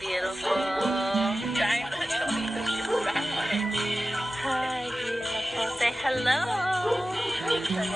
beautiful. Hi, beautiful. Say hello.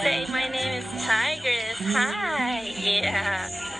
Say my name is Tygris. Hi. Yeah.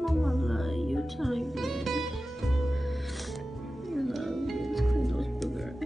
Mama love you, Tygris. I love clean those boogers.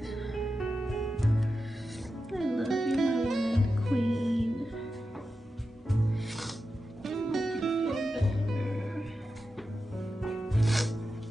I love you, my one queen.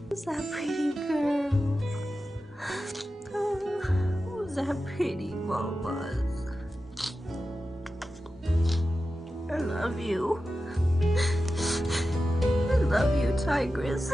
Who's that pretty girl? Who's that pretty mamas? Love you. I love you, Tygris.